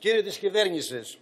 Κύριε της κυβέρνησης,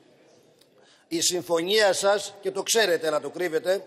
η συμφωνία σας, και το ξέρετε να το κρύβετε,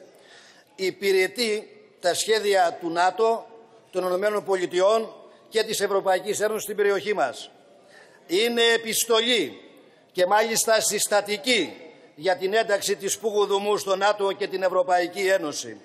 υπηρετεί τα σχέδια του ΝΑΤΟ, των Ηνωμένων Πολιτειών και της Ευρωπαϊκής Ένωσης στην περιοχή μας. Είναι επιστολή και μάλιστα συστατική για την ένταξη της Πουγουδουμού στο ΝΑΤΟ και την Ευρωπαϊκή Ένωση.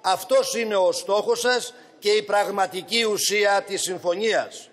Αυτός είναι ο στόχος σας και η πραγματική ουσία της συμφωνίας.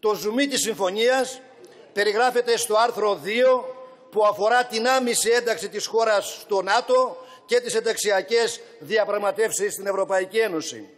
Το ζουμί της συμφωνίας περιγράφεται στο άρθρο 2 που αφορά την άμεση ένταξη της χώρας στο ΝΑΤΟ και τις ενταξιακές διαπραγματεύσεις στην Ευρωπαϊκή Ένωση.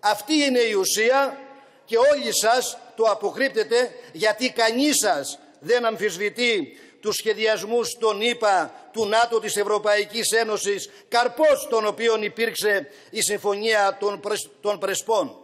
Αυτή είναι η ουσία και όλοι σας το αποκρύπτετε γιατί κανείς σας δεν αμφισβητεί τους σχεδιασμούς των ΗΠΑ, του ΝΑΤΟ, της Ευρωπαϊκής Ένωσης, καρπός των οποίων υπήρξε η Συμφωνία των, των Πρεσπών.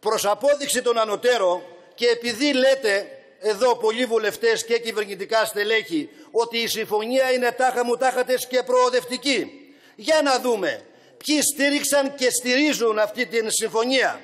Προς απόδειξη των ανωτέρων και επειδή λέτε εδώ πολλοί βουλευτές και κυβερνητικά στελέχη ότι η συμφωνία είναι τάχα μου τάχατες και προοδευτική. Για να δούμε ποιοι στήριξαν και στηρίζουν αυτή την συμφωνία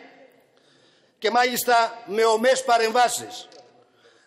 και μάλιστα με ομές παρεμβάσεις.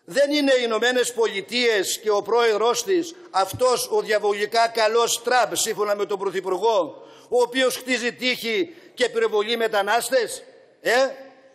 Δεν είναι οι Ηνωμένε Πολιτείες και ο πρόεδρος της αυτός ο διαβολικά καλός Τραμπ σύμφωνα με τον Πρωθυπουργό ο οποίος χτίζει τύχη και πυροβολεί μετανάστες. Ε,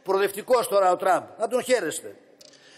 προοδευτικός τώρα ο Τραμπ. Να τον χαίρεστε.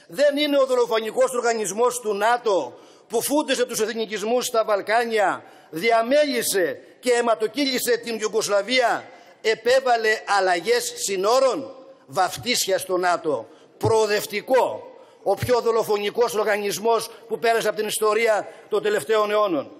Δεν είναι ο δολοφονικός οργανισμός του ΝΑΤΟ που φούντισε τους εθνικισμούς στα Βαλκάνια, διαμέλυσε και αιματοκύλησε την Ιουγκοσλαβία, επέβαλε αλλαγές συνόρων, βαφτίσια στο ΝΑΤΟ, προοδευτικό, ο πιο δολοφονικός οργανισμός που πέρασε από την ιστορία των τελευταίων αιώνων.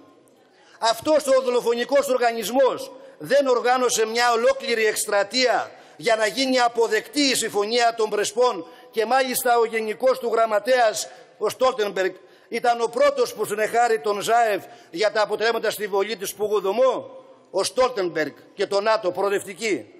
Αυτός ο δολοφονικός οργανισμός δεν οργάνωσε μια ολόκληρη εκστρατεία για να γίνει αποδεκτή η συμφωνία των Πρεσπών και μάλιστα ο γενικός του γραμματέας, ο Στόλτενμπεργκ, ήταν ο πρώτος που συνεχάρει τον Ζάεφ για τα αποτελέσματα στη βολή της Πουγουδομό, ο Στόλτενμπεργκ και το ΝΑΤΟ προοδευτική.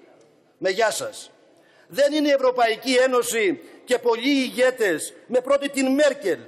Με γεια σας. Δεν είναι η Ευρωπαϊκή Ένωση και πολλοί ηγέτες, με πρώτη την Μέρκελ,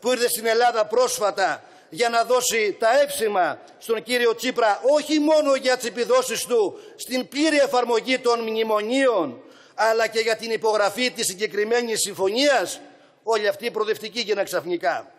που ήρθε στην Ελλάδα πρόσφατα για να δώσει τα έψημα στον κύριο Τσίπρα όχι μόνο για τις επιδόσεις του στην πλήρη εφαρμογή των μνημονίων αλλά και για την υπογραφή της συγκεκριμένης συμφωνίας όλοι αυτοί οι προοδευτικοί γίναν ξαφνικά.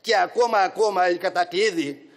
Και ακόμα ακόμα η κατακλείδη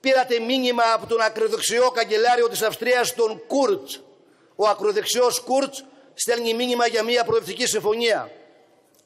πήρατε μήνυμα από τον ακροδεξιό καγκελάριο της Αυστρίας τον Κούρτς. Ο ακροδεξιός Κούρτς στέλνει μήνυμα για μια προοδευτική συμφωνία.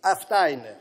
Αυτά είναι.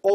Ο,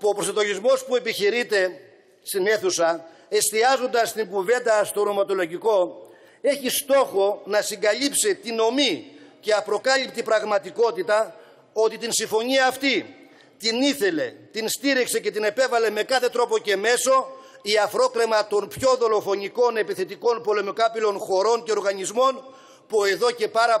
ο προσετογισμός που επιχειρείται στην αίθουσα εστιάζοντας την κουβέντα στο ρωματολογικό έχει στόχο να συγκαλύψει την ομή και απροκάλυπτη πραγματικότητα ότι την συμφωνία αυτή την ήθελε, την στήριξε και την επέβαλε με κάθε τρόπο και μέσο η αφρόκρεμα των πιο δολοφονικών επιθετικών πολεμικάπηλων χωρών και οργανισμών που εδώ και πάρα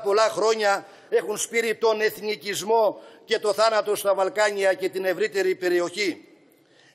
πολλά χρόνια έχουν σπείρει τον εθνικισμό και το θάνατο στα Βαλκάνια και την ευρύτερη περιοχή.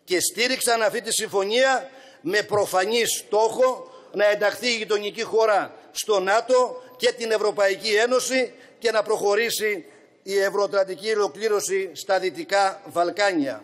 Και στήριξαν αυτή τη συμφωνία με προφανή στόχο να ενταχθεί η γειτονική χώρα στο ΝΑΤΟ και την Ευρωπαϊκή Ένωση και να προχωρήσει η ευρωατλαντική ολοκλήρωση στα Δυτικά Βαλκάνια.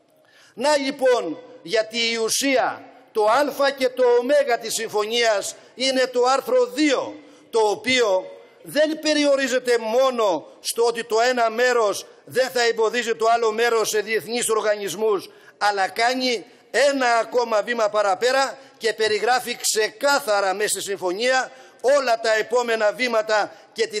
Να λοιπόν γιατί η ουσία, το α και το ω της συμφωνίας είναι το άρθρο 2, το οποίο δεν περιορίζεται μόνο στο ότι το ένα μέρος δεν θα εμποδίζει το άλλο μέρος σε διεθνείς οργανισμούς, αλλά κάνει ένα ακόμα βήμα παραπέρα και περιγράφει ξεκάθαρα μέσα στη συμφωνία όλα τα επόμενα βήματα και τη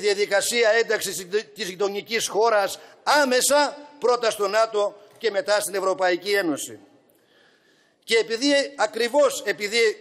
διαδικασία ένταξης της γειτονικής χώρας άμεσα πρώτα στο ΝΑΤΟ και μετά στην Ευρωπαϊκή Ένωση. Και επειδή ακριβώς επειδή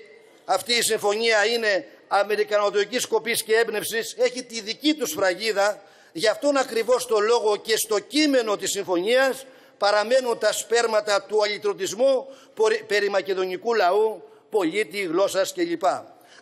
αυτή η συμφωνία είναι αμερικανοδοτικής σκοπής και έμπνευσης έχει τη δική του σφραγίδα γι' αυτόν ακριβώς το λόγο και στο κείμενο της συμφωνίας παραμένουν τα σπέρματα του αλυτρωτισμού περί μακεδονικού λαού, πολίτη, γλώσσας κλπ.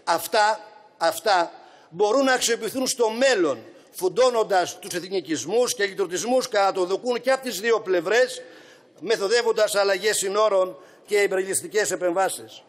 Αυτά, αυτά μπορούν να αξιοποιηθούν στο μέλλον φουντώνοντας τους εθνικισμούς και αλυτρωτισμούς κατά το δοκούν και από τις δύο πλευρές μεθοδεύοντας αλλαγές συνόρων και εμπρελιστικές επεμβάσεις.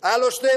Άλλωστε,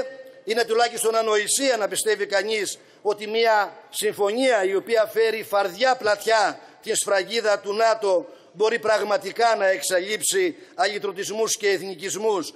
είναι τουλάχιστον ανοησία να πιστεύει κανείς ότι μια συμφωνία η οποία φέρει φαρδιά πλατιά την σφραγίδα του ΝΑΤΟ μπορεί πραγματικά να εξαλείψει αγιτρωτισμούς και εθνικισμούς,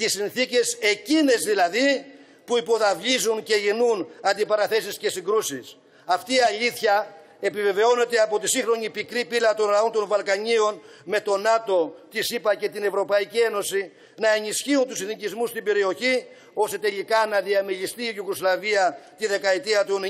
τις συνθήκες εκείνες δηλαδή που υποδαβλίζουν και γεννούν αντιπαραθέσεις και συγκρούσεις. Αυτή η αλήθεια επιβεβαιώνεται από τη σύγχρονη πικρή πύλα των λαών των Βαλκανίων με το ΝΑΤΟ, τη ΣΥΠΑ και την Ευρωπαϊκή Ένωση να ενισχύουν τους εθνικισμούς στην περιοχή ώστε τελικά να διαμελιστεί η Ιουγκοσλαβία τη δεκαετία του 90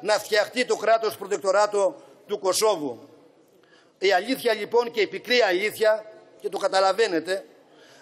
να φτιαχτεί το κράτος προτεκτοράτο του Κωσόβου. Η αλήθεια λοιπόν και η πικρή αλήθεια και το καταλαβαίνετε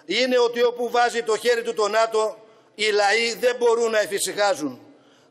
είναι ότι όπου βάζει το χέρι του το ΝΑΤΟ οι λαοί δεν μπορούν να εφησυχάζουν.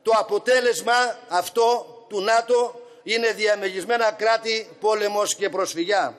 Το αποτέλεσμα αυτό του ΝΑΤΟ είναι διαμεγισμένα κράτη, πόλεμος και προσφυγιά.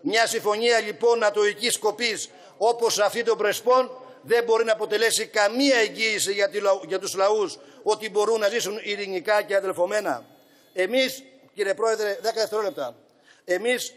Μια συμφωνία λοιπόν νατοικής σκοπής όπως αυτή των Πρεσπών δεν μπορεί να αποτελέσει καμία εγγύηση για, για τους λαούς ότι μπορούν να ζήσουν ειρηνικά και αδελφομένα. Εμείς, κύριε Πρόεδρε, 10 δευτερόλεπτα, εμείς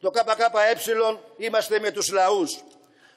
το ΚΚΕ είμαστε με τους λαούς.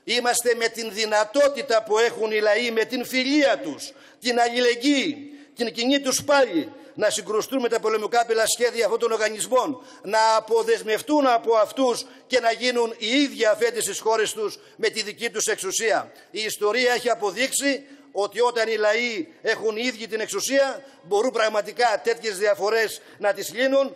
Είμαστε με την δυνατότητα που έχουν οι λαοί, με την φιλία τους, την αλληλεγγύη, την κοινή τους πάλι, να συγκρουστούν με τα πολεμικά σχέδια αυτών των οργανισμών, να αποδεσμευτούν από αυτούς και να γίνουν οι ίδιοι αφέντες στις χώρες τους με τη δική τους εξουσία. Η ιστορία έχει αποδείξει ότι όταν οι λαοί έχουν οι ίδιοι την εξουσία μπορούν πραγματικά τέτοιες διαφορές να τις λύνουν,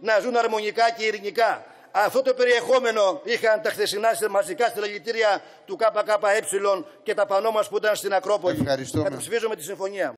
να ζουν αρμονικά και ειρηνικά. Αυτό το περιεχόμενο είχαν τα χθεσινά μαζικά συλλογητήρια του ΚΚΕ και τα πανό μας που ήταν στην Ακρόπολη. Ευχαριστούμε. Καταψηφίζουμε τη συμφωνία.